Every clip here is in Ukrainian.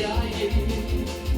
сіяє,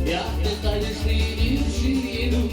як ти станеш ти дівчину,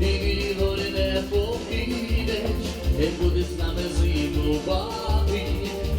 і мені горі не покинеш, як буде з нами зимувати,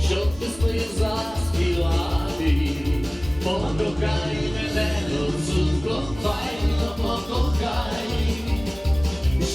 щоб ти свої заспівати. Покохай мене, оцунко, файно покохай,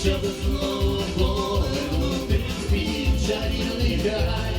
щоб знову повернути свій чарівний край.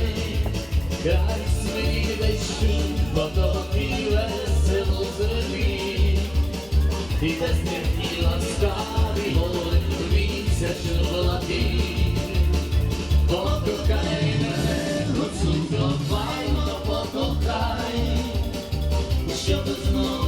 Край свій дощу, потоки і безмірні ласкаві гори місяць золоті. Покохай мене, покохай, щоб знову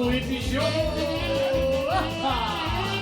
сваху і.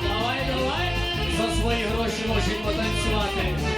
Давай, давай. За свої гроші можуть потанцювати.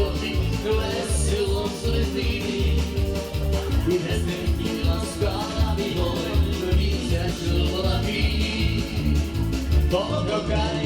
Потоки весело злетить, і не зникні ласкаві гори місяць золотий. Покохай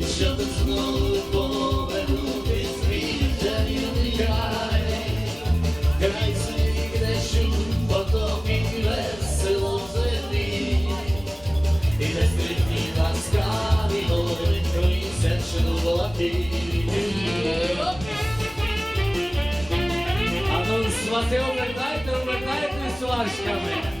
свати, обертайте, обертайте з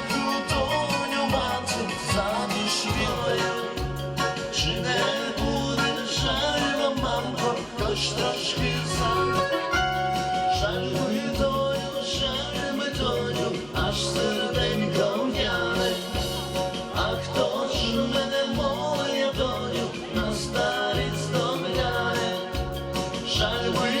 I will.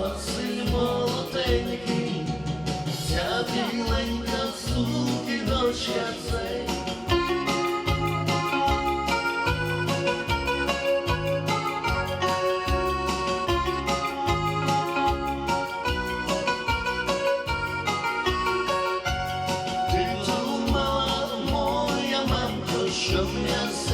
Василь молоденький, ця біленька цей.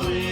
glory.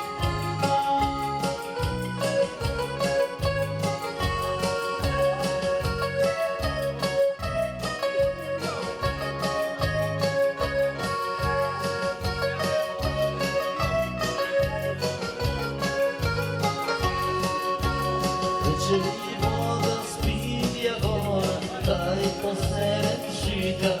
Жить молод спів його, та й посеред жита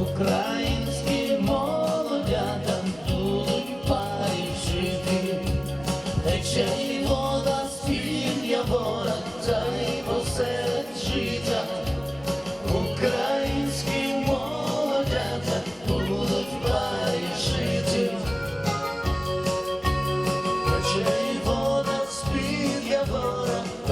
Україна.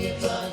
Посеред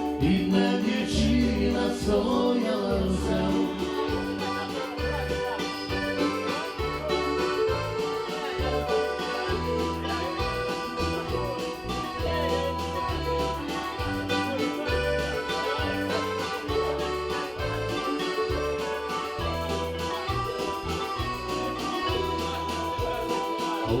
Ой,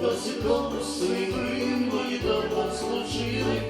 коси, коси ви мої добро служили,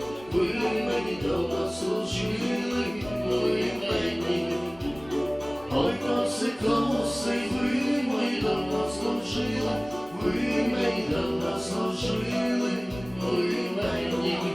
мені добро служили, коси, коси ви мої добро служили, мені добро служили, ви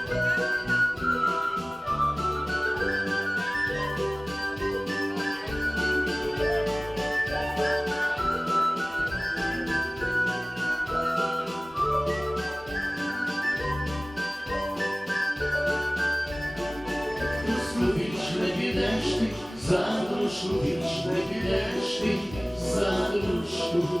за не підеш ти, за дружку.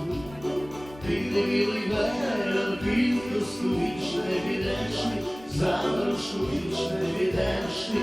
Ти не білий верен, під дружку вічне підеш ти, за дружку вічне підеш ти,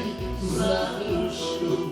за дружку.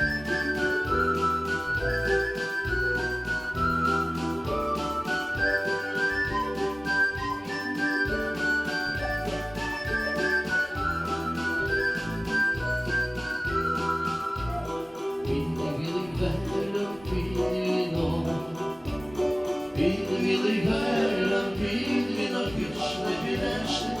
Підвілий верен під віном, вічне підеш ти,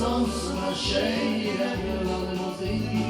Som sina tjejer överallt i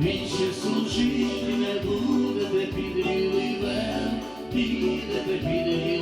Він ще служити не будете, підвіли вен, підете, піде.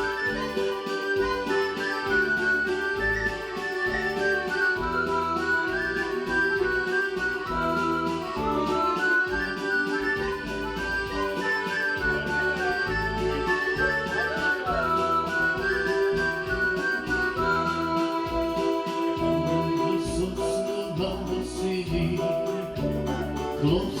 close